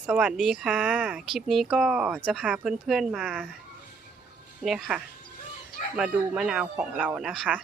สวัสดีค่ะ คลิปนี้ก็จะพาเพื่อนๆมาเนี่ยค่ะ มาดูมะนาวของเรานะคะ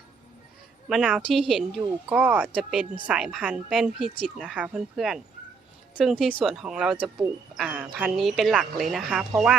มะนาวที่เห็นอยู่ก็จะเป็นสายพันธุ์แป้นพิจิตรนะคะเพื่อนๆ ซึ่งที่สวนของเราจะปลูกอ่าพันธุ์นี้เป็นหลักเลยนะคะ เพราะว่า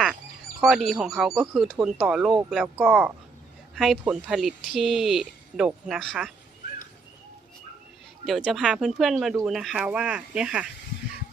ข้อดีของเขาก็คือทนต่อโรคแล้วก็ให้ผลผลิตที่ดกนะคะ เดี๋ยวจะพาเพื่อนๆมาดูนะคะว่าเนี่ยค่ะ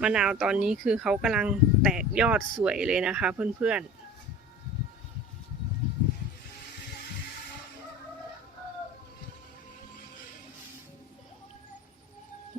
มะนาวตอนนี้คือเขากำลังแตกยอดสวยเลยนะคะ เพื่อนๆ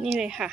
นี่เลยค่ะ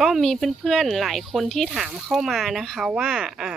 ก็มีเพื่อนๆหลายคนที่ถามเข้ามานะคะว่าอ่า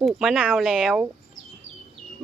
ปลูกมะนาวแล้ว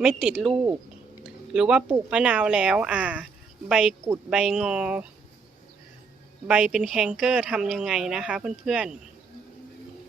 ไม่ติดลูก หรือว่าปลูกมะนาวแล้ว อ่า ใบกุดใบงอ ใบเป็นแคนเกอร์ทำยังไงนะคะเพื่อน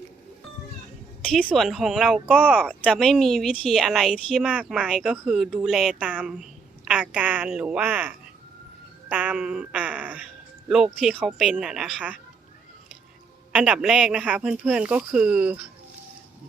ๆ ที่สวนของเราก็จะไม่มีวิธีอะไรที่มากมายก็คือดูแลตามอาการหรือว่าตามอ่าโรคที่เขาเป็นน่ะนะคะ อันดับแรกนะคะเพื่อนๆก็คือ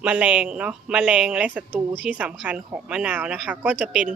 มแมลงเนาะมแมลงและศัตรูที่สำคัญของมะนาวนะคะ ก็จะเป็น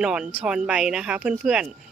หนอนชอนใบนะคะเพื่อนๆ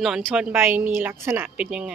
หนอนชนใบมีลักษณะเป็นยังไง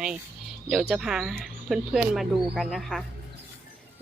เดี๋ยวจะพาเพื่อนๆมาดูกันนะคะ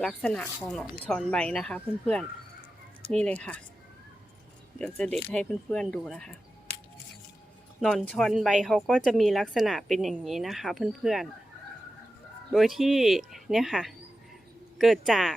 ลักษณะของหนอนชอนใบนะคะ เพื่อนๆ นี่เลยค่ะ เดี๋ยวจะเด็ดให้เพื่อนๆดูนะคะหนอนชอนใบเขาก็จะมีลักษณะเป็นอย่างนี้นะคะ เพื่อนๆ โดยที่เนี่ยค่ะ เกิดจาก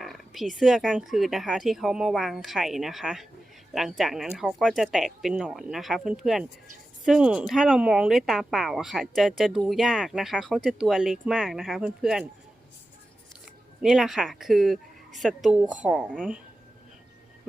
าผีเสื้อกลางคืนนะคะ ที่เขามาวางไข่นะคะ หลังจากนั้นเขาก็จะแตกเป็นหนอนนะคะ เพื่อนๆ ซึ่งถ้าเรามองด้วยตาเปล่าอะค่ะ จะจะดูยากนะคะเขาจะตัวเล็กมากนะคะ เพื่อนๆ นี่แหละค่ะคือศัตรูของ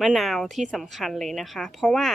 มะนาวที่สำคัญเลยนะคะ เพราะว่า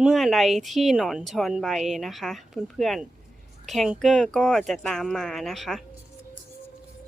เมื่อไรที่หนอนชอนใบนะคะ เพื่อนๆแคนเกอร์ก็จะตามมานะคะ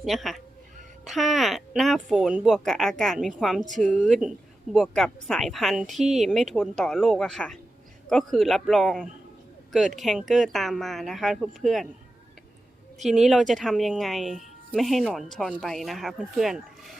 เนี่ยค่ะ ถ้าหน้าฝนบวกกับอากาศมีความชื้น บวกกับสายพันธุ์ที่ไม่ทนต่อโรคอะค่ะ ก็คือรับรอง เกิดแคนเกอร์ตามมานะคะเพื่อนๆ ทีนี้เราจะทำยังไงไม่ให้หนอนชอนใบนะคะเพื่อน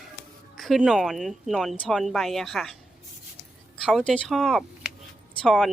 ๆ คือหนอนหนอนชอนใบอะค่ะ เขาจะชอบชอน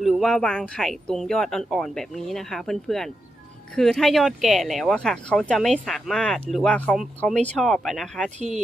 หรือว่าวางไข่ตรงยอดอ่อนๆแบบนี้นะคะเพื่อนๆ คือถ้ายอดแก่แล้วอะค่ะ เขาจะไม่สามารถหรือว่าเขาเขาไม่ชอบอะนะคะที่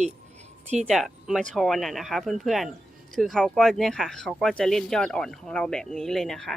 ที่จะมาชอนอะนะคะเพื่อนๆ คือเขาก็เนี่ยค่ะ เขาก็จะเล่นยอดอ่อนของเราแบบนี้เลยนะคะ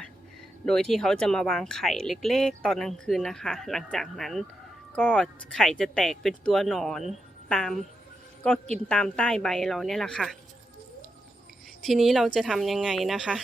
โดยที่เขาจะมาวางไข่เล็กๆ ตอนกลางคืนนะคะ หลังจากนั้นก็ไข่จะแตกเป็นตัวหนอนตาม ก็กินตามใต้ใบเราเนี่ยแหละค่ะ ทีนี้เราจะทำยังไงนะคะ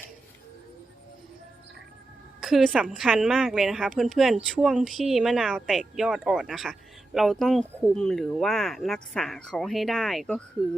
คือสำคัญมากเลยนะคะ เพื่อนๆช่วงที่มะนาวแตกยอดอ่อนนะคะ เราต้องคุมหรือว่ารักษาเขาให้ได้ก็คือ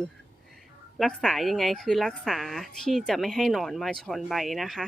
รักษายังไงคือรักษาที่จะไม่ให้หนอนมาชอนใบนะคะ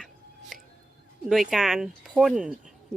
โดยการพ่น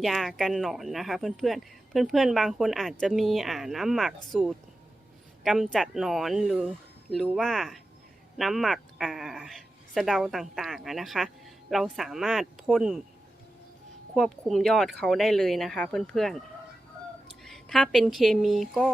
ยากันหนอนนะคะ เพื่อนๆ เพื่อนๆ บางคนอาจจะมีอ่าน้ำหมักสูตรกำจัดหนอนหรือหรือว่าน้ำหมักอ่าสะเดาต่างๆนะคะ เราสามารถพ่นควบคุมยอดเขาได้เลยนะคะ เพื่อนๆ ถ้าเป็นเคมีก็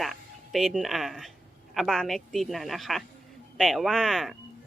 จะเป็นอ่าอะบาแมกตินนะนะคะ แต่ว่า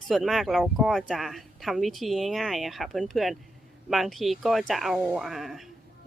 ส่วนมากเราก็จะทำวิธีง่ายๆอะค่ะเพื่อนๆ บางทีก็จะเอาอ่า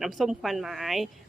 น้ำส้มควันไม้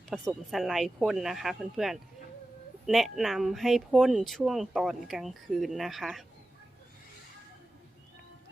ผสมสไลด์พ่นนะคะเพื่อนๆ แนะนำให้พ่นช่วงตอนกลางคืนนะคะ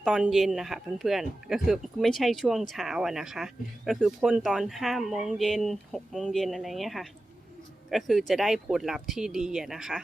ตอนเย็นนะคะเพื่อนๆ ก็คือไม่ใช่ช่วงเช้าอะนะคะ ก็คือพ่นตอนห้าโมงเย็นหกโมงเย็นอะไรเงี้ยค่ะ ก็คือจะได้ผลลัพธ์ที่ดีอะนะคะ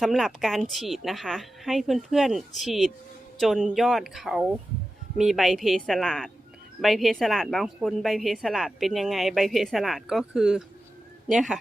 สำหรับการฉีดนะคะ ให้เพื่อนๆฉีดจนยอดเขา มีใบเพสลาด ใบเพสลาดบางคนใบเพสลาดเป็นยังไง ใบเพสลาดก็คือเนี่ยค่ะ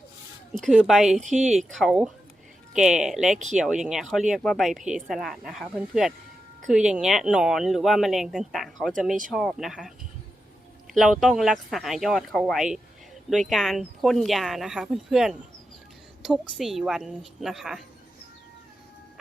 คือใบที่เขาแก่และเขียวอย่างเงี้ยเขาเรียกว่าใบเพสลาดนะคะ เพื่อนๆ คืออย่างเงี้ยนอนหรือว่าแมลงต่างๆ เขาจะไม่ชอบนะคะ เราต้องรักษายอดเขาไว้ โดยการพ่นยานะคะเพื่อนๆ ทุกสี่วันนะคะ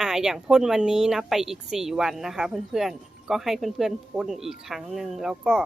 อ่าอย่างพ่นวันนี้นะไปอีกสี่วันนะคะเพื่อนๆ ก็ให้เพื่อนๆพ่นอีกครั้งหนึ่งแล้วก็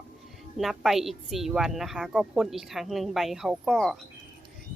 นับไปอีกสี่วันนะคะ ก็พ่นอีกครั้งหนึ่งใบเขาก็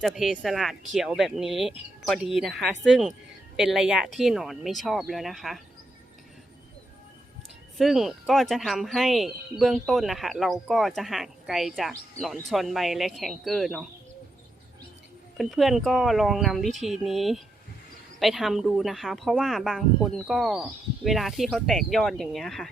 จะเพสลาดเขียวแบบนี้พอดีนะคะ ซึ่งเป็นระยะที่หนอนไม่ชอบแล้วนะคะ ซึ่งก็จะทำให้เบื้องต้นนะคะ เราก็จะห่างไกลจากหนอนชนใบและแคนเกอร์เนาะเพื่อนๆก็ลองนำวิธีนี้ ไปทำดูนะคะ เพราะว่าบางคนก็เวลาที่เขาแตกยอดอย่างเงี้ยค่ะ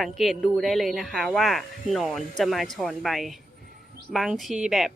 สังเกตดูได้เลยนะคะว่าหนอนจะมาชอนใบ บางทีแบบ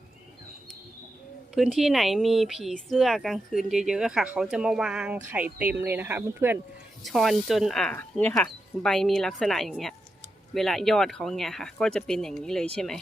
พื้นที่ไหนมีผีเสื้อกลางคืนเยอะๆค่ะ เขาจะมาวางไข่เต็มเลยนะคะ เพื่อนๆชอนจนอะเนี่ยค่ะ ใบมีลักษณะอย่างเงี้ย เวลายอดเขาเงี้ยค่ะ ก็จะเป็นอย่างนี้เลยใช่ไหม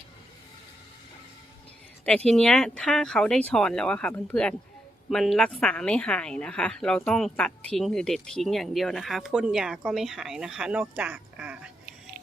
แต่ทีเนี้ยถ้าเขาได้ชอนแล้วอะค่ะเพื่อนๆ มันรักษาไม่หายนะคะ เราต้องตัดทิ้งหรือเด็ดทิ้งอย่างเดียวนะคะพ่นยาก็ไม่หายนะคะ นอกจากอ่า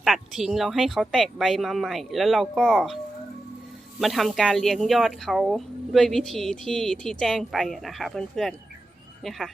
ตัดทิ้งเราให้เขาแตกใบมาใหม่ แล้วเราก็มาทำการเลี้ยงยอดเขาด้วยวิธีที่ที่แจ้งไปนะคะเพื่อนๆเนี่ยค่ะ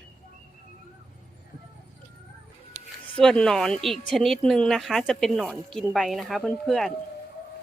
ส่วนหนอนอีกชนิดหนึ่งนะคะ จะเป็นหนอนกินใบนะคะเพื่อน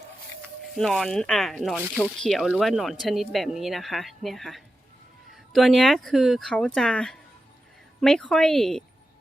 ๆหนอนอ่าหนอนเขียวๆหรือว่าหนอนชนิดแบบนี้นะคะ เนี่ยค่ะ ตัวนี้คือเขาจะไม่ค่อย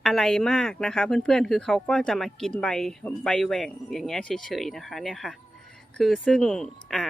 อะไรมากนะคะ เพื่อนๆ คือเขาก็จะมากินใบใบแหว่งอย่างเงี้ยเฉยๆนะคะเนี่ยค่ะ คือซึ่งอ่า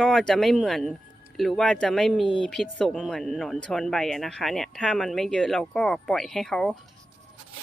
ก็จะไม่เหมือนหรือว่าจะไม่มีพิษสงเหมือนหนอนชอนใบอะนะคะ เนี่ยถ้ามันไม่เยอะเราก็ปล่อยให้เขา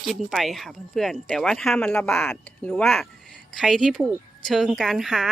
กินไปค่ะเพื่อนๆ แต่ว่าถ้ามันระบาดหรือว่าใครที่ผูกเชิงการค้า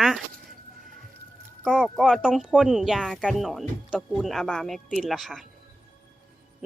ก็ก็ต้องพ่นยากันหนอนตระกูลอาบาแมกตินละค่ะ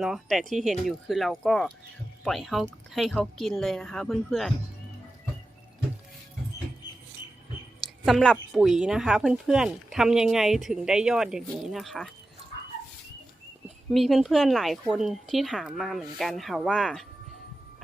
เนาะแต่ที่เห็นอยู่คือเราก็ปล่อยเขาให้เขากินเลยนะคะ เพื่อนๆสำหรับปุ๋ยนะคะ เพื่อนๆทำยังไงถึงได้ยอดอย่างนี้นะคะ มีเพื่อนๆหลายคนที่ถามมาเหมือนกันค่ะว่า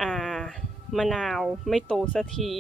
อ่ามะนาวไม่โตสักที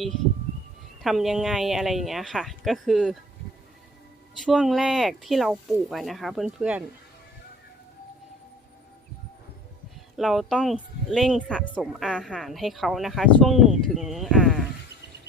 ทำยังไงอะไรอย่างเงี้ยค่ะ ก็คือ ช่วงแรกที่เราปลูกอะนะคะ เพื่อนๆ เราต้องเร่งสะสมอาหารให้เขานะคะ ช่วงหนึ่งถึงอ่า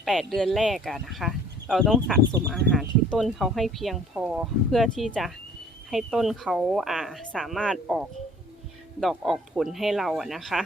แปดเดือนแรกอะนะคะ เราต้องสะสมอาหารที่ต้นเขาให้เพียงพอเพื่อที่จะให้ต้นเขาอ่าสามารถออกดอกออกผลให้เราอะนะคะ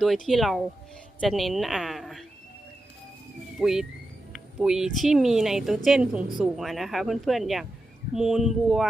โดยที่เราจะเน้นอ่าปุ๋ย ปุ๋ยที่มีไนโตรเจนสูงๆนะคะ เพื่อนๆอย่างมูลวัว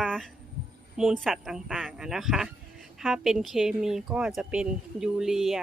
มูลสัตว์ต่างๆนะคะ ถ้าเป็นเคมีก็จะเป็นยูเรีย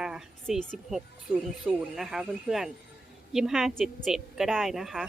4600 นะคะ เพื่อนๆ 2577 ก็ได้นะคะ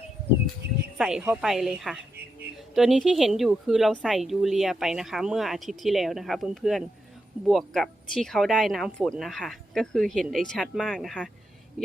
ใส่เข้าไปเลยค่ะ ตัวนี้ที่เห็นอยู่คือเราใส่ยูเรียไปนะคะ เมื่ออาทิตย์ที่แล้วนะคะ เพื่อนๆ บวกกับที่เขาได้น้ำฝนนะคะ ก็คือเห็นได้ชัดมากนะคะ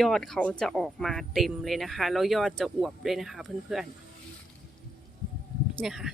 ยอดเขาจะออกมาเต็มเลยนะคะ แล้วยอดจะอวบด้วยนะคะ เพื่อนๆเนี่ยค่ะ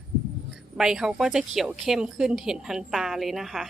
ใบเขาก็จะเขียวเข้มขึ้นเห็นทันตาเลยนะคะ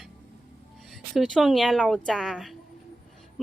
คือช่วงนี้เราจะ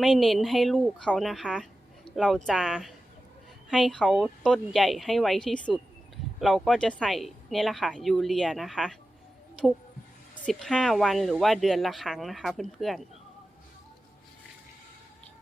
ไม่เน้นให้ลูกเขานะคะ เราจะให้เขาต้นใหญ่ให้ไวที่สุด เราก็จะใส่เนี่ยแหละค่ะยูเรียนะคะ ทุก 15 วันหรือว่าเดือนละครั้งนะคะเพื่อนๆ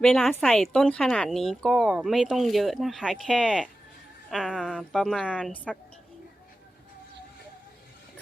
เวลาใส่ต้นขนาดนี้ก็ไม่ต้องเยอะนะคะ แค่ประมาณสัก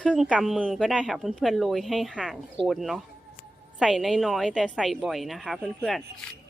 ครึ่งกำมือก็ได้ค่ะ เพื่อนๆโรยให้ห่างโคนเนาะใส่น้อยๆแต่ใส่บ่อยนะคะ เพื่อน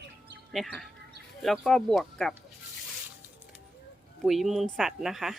ๆเนี่ยค่ะ แล้วก็บวกกับ ปุ๋ยมูลสัตว์นะคะ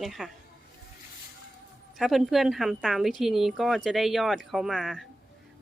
เนี่ยค่ะ ถ้าเพื่อนๆทำตามวิธีนี้ก็จะได้ยอดเขามา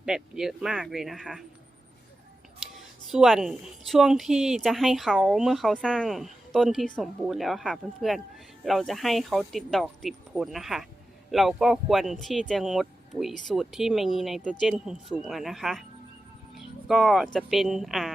แบบเยอะมากเลยนะคะ ส่วนช่วงที่จะให้เขาเมื่อเขาสร้างต้นที่สมบูรณ์แล้วค่ะเพื่อนๆ เราจะให้เขาติดดอกติดผลนะคะ เราก็ควรที่จะงดปุ๋ยสูตรที่มีไนโตรเจนสูงๆนะคะ ก็จะเป็นอ่า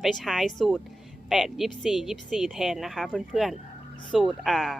ไปใช้สูตร 8 24 24 แทนนะคะ เพื่อนๆ สูตรอ่า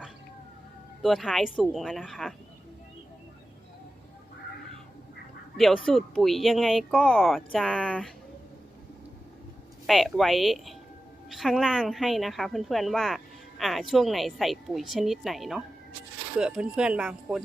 ตัวท้ายสูงนะคะ เดี๋ยวสูตรปุ๋ยยังไงก็จะ แปะไว้ข้างล่างให้นะคะ เพื่อนๆว่าอ่าช่วงไหนใส่ปุ๋ยชนิดไหนเนาะเผื่อเพื่อนๆบางคน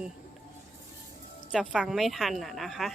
จะฟังไม่ทันอะนะคะ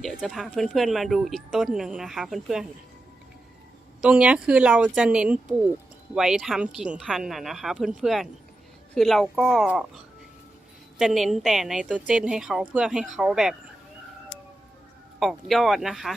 เดี๋ยวจะพาเพื่อนๆมาดูอีกต้นหนึ่งนะคะ เพื่อนๆ ตรงเนี้ยคือเราจะเน้นปลูกไว้ทำกิ่งพันธุ์อะนะคะ เพื่อนๆ คือเราก็จะเน้นแต่ไนโตรเจนให้เขาเพื่อให้เขาแบบออกยอดนะคะ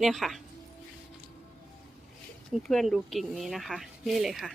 เนี่ยค่ะ เพื่อนๆดูกิ่งนี้นะคะ นี่เลยค่ะ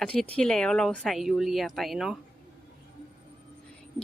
อาทิตย์ที่แล้วเราใส่ยูเรียไปเนาะ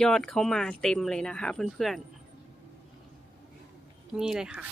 ยอดเขามาเต็มเลยนะคะ เพื่อนๆ นี่เลยค่ะ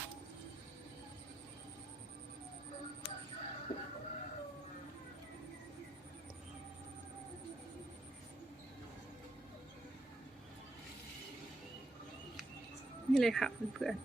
เลยค่ะเพื่อน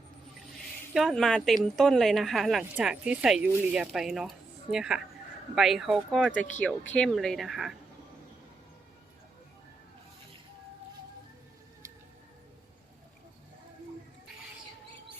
ๆยอดมาเต็มต้นเลยนะคะ หลังจากที่ใส่ยูเรียไปเนาะเนี่ยค่ะ ใบเขาก็จะเขียวเข้มเลยนะคะ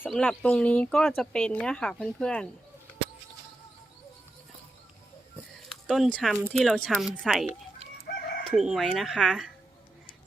สำหรับตรงนี้ก็จะเป็นเนี่ยค่ะเพื่อนๆ ต้นชำที่เราชำใส่ถุงไว้นะคะ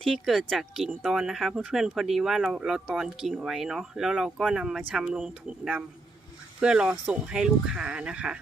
ที่เกิดจากกิ่งตอนนะคะ เพื่อนๆพอดีว่าเราเราตอนกิ่งไว้เนาะแล้วเราก็นำมาชำลงถุงดำเพื่อรอส่งให้ลูกค้านะคะ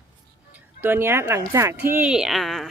ตัวนี้หลังจากที่อ่า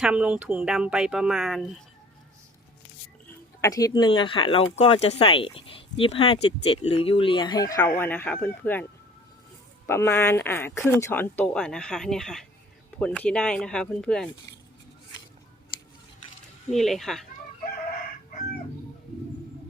ชำลงถุงดำไปประมาณ อาทิตย์หนึ่งอะค่ะ เราก็จะใส่ยี่ห้าเจ็ดเจ็ดหรือยูเรียให้เขาอะนะคะ เพื่อนๆประมาณอ่าครึ่งช้อนโต๊ะอะนะคะเนี่ยค่ะ ผลที่ได้นะคะเพื่อนๆนี่เลยค่ะ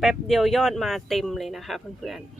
แป๊บเดียวยอดมาเต็มเลยนะคะเพื่อนๆ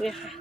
เนี่ยค่ะ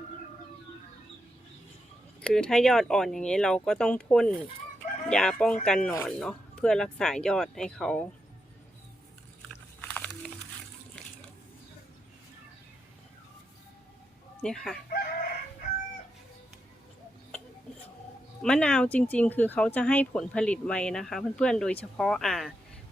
คือถ้ายอดอ่อนอย่างนี้เราก็ต้องพ่นยาป้องกันหนอนเนาะเพื่อรักษายอดให้เขาเนี่ยค่ะ มะนาวจริง ๆ คือเขาจะให้ผลผลิตไวนะคะ เพื่อนๆ โดยเฉพาะอ่า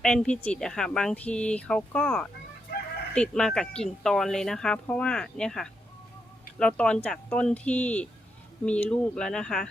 แป้นพิจิตรอะค่ะ บางทีเขาก็ติดมากับกิ่งตอนเลยนะคะ เพราะว่าเนี่ยค่ะ เราตอนจากต้นที่มีลูกแล้วนะคะ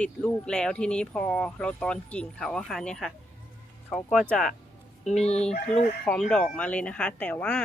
ติดลูกแล้วทีนี้พอเราตอนกิ่งเขาอะค่ะเนี่ยค่ะเขาก็จะมีลูกพร้อมดอกมาเลยนะคะ แต่ว่า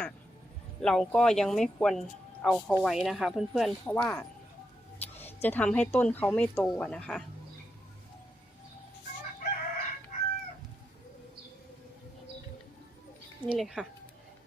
เราก็ยังไม่ควรเอาเขาไว้นะคะ เพื่อนๆเพราะว่าจะทำให้ต้นเขาไม่โตนะคะ นี่เลยค่ะ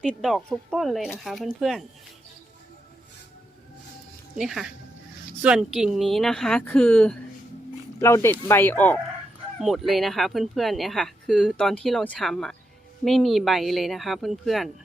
ติดดอกทุกต้นเลยนะคะ เพื่อนๆ นี่ค่ะ ส่วนกิ่งนี้นะคะคือเราเด็ดใบออกหมดเลยนะคะ เพื่อนๆเนี่ยค่ะ คือตอนที่เราชำอะไม่มีใบเลยนะคะ เพื่อนๆ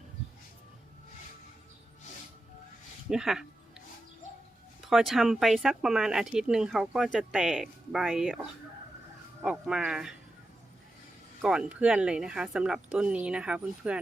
นี่ค่ะ พอชำไปสักประมาณอาทิตย์หนึ่งเขาก็จะแตกใบออกมา ก่อนเพื่อนเลยนะคะสำหรับต้นนี้นะคะเพื่อน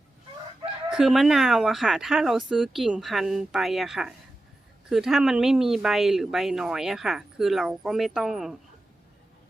ๆ คือมะนาวอะค่ะ ถ้าเราซื้อกิ่งพันธุ์ไปอะค่ะ คือถ้ามันไม่มีใบหรือใบน้อยอะค่ะ คือเราก็ไม่ต้อง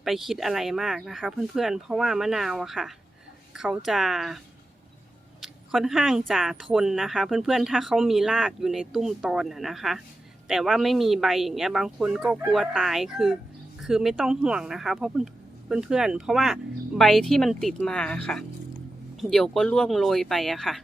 ไปคิดอะไรมากนะคะ เพื่อนๆ เพราะว่ามะนาวอะค่ะ เขาจะค่อนข้างจะทนนะคะ เพื่อนๆ ถ้าเขามีรากอยู่ในตุ้มตอนอะนะคะ แต่ว่าไม่มีใบอย่างเงี้ย บางคนก็กลัวตายคือ คือไม่ต้องห่วงนะคะ เพราะเพื่อน เพื่อนๆ เพราะว่าใบที่มันติดมาค่ะ เดี๋ยวก็ร่วงโรยไปอะค่ะ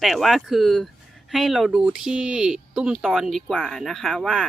แต่ว่าคือให้เราดูที่ตุ้มตอนดีกว่านะคะว่า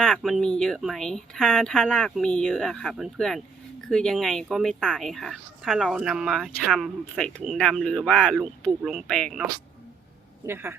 รากมันมีเยอะไหม ถ้าถ้ารากมีเยอะอะค่ะเพื่อนๆ คือยังไงก็ไม่ตายค่ะ ถ้าเรานำมาชำใส่ถุงดำหรือว่าลงปลูกลงแปลงเนาะเนี่ยค่ะ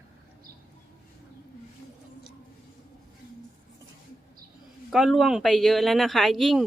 ก็ร่วงไปเยอะแล้วนะคะ ยิ่ง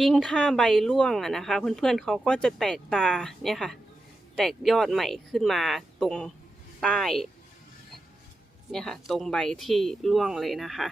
ยิ่งถ้าใบร่วงอะนะคะ เพื่อนๆเขาก็จะแตกตาเนี่ยค่ะ แตกยอดใหม่ขึ้นมาตรงใต้เนี่ยค่ะตรงใบที่ร่วงเลยนะคะ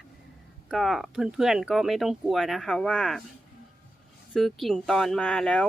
ก็เพื่อนๆก็ไม่ต้องกลัวนะคะว่า ซื้อกิ่งตอนมาแล้ว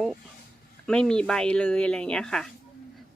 ไม่มีใบเลยอะไรเงี้ยค่ะ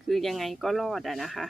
คือยังไงก็รอดอะนะคะ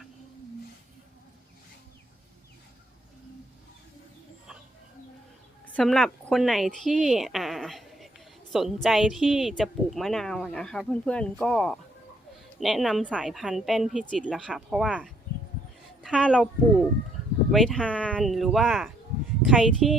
สำหรับคนไหนที่อ่า สนใจที่จะปลูกมะนาวนะคะ เพื่อนๆก็แนะนำสายพันธุ์แป้นพิจิตรละค่ะ เพราะว่าถ้าเราปลูกไว้ทานหรือว่าใครที่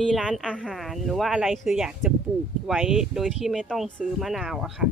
มีร้านอาหารหรือว่าอะไรคืออยากจะปลูกไว้โดยที่ไม่ต้องซื้อมะนาวอะค่ะ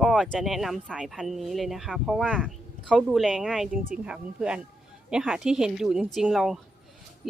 ก็จะแนะนำสายพันธุ์นี้เลยนะคะ เพราะว่าเขาดูแลง่ายจริง ๆ ค่ะเพื่อนๆเนี่ยค่ะที่เห็นอยู่จริง ๆ เรา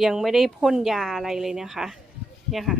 ยังไม่ได้พ่นยาอะไรเลยนะคะ เนี่ยค่ะ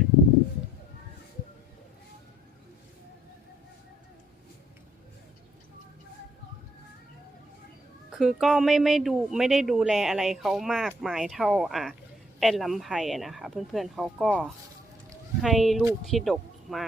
คือก็ไม่ไม่ดูไม่ได้ดูแลอะไรเขามากมายเท่าอะเป็นลำไพอะนะคะ เพื่อนๆเขาก็ให้ลูกที่ดกมา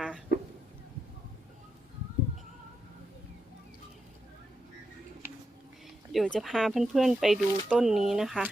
เดี๋ยวจะพาเพื่อนๆไปดูต้นนี้นะคะ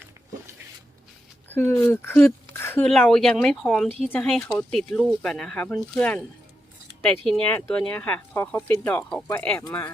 คือคือคือเรายังไม่พร้อมที่จะให้เขาติดลูกอะนะคะ เพื่อนๆแต่ทีเนี้ยตัวเนี้ยค่ะ พอเขาเป็นดอกเขาก็แอบมา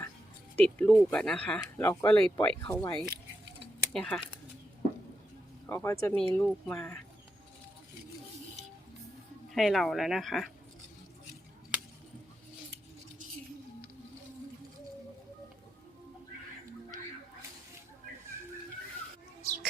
ติดลูกอะนะคะ เราก็เลยปล่อยเขาไว้เนี่ยค่ะเขาก็จะมีลูกมา ให้เราแล้วนะคะ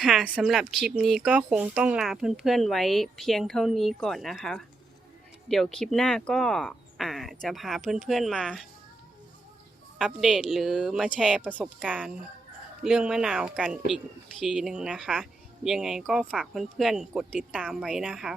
ค่ะสำหรับคลิปนี้ก็คงต้องลาเพื่อนๆไว้เพียงเท่านี้ก่อนนะคะ เดี๋ยวคลิปหน้าก็อาจจะพาเพื่อนๆมา อัปเดตหรือมาแชร์ประสบการณ์ เรื่องมะนาวกันอีกทีหนึ่งนะคะ ยังไงก็ฝากเพื่อนๆกดติดตามไว้นะคะ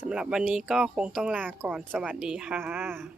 สำหรับวันนี้ก็คงต้องลาก่อนสวัสดีค่ะ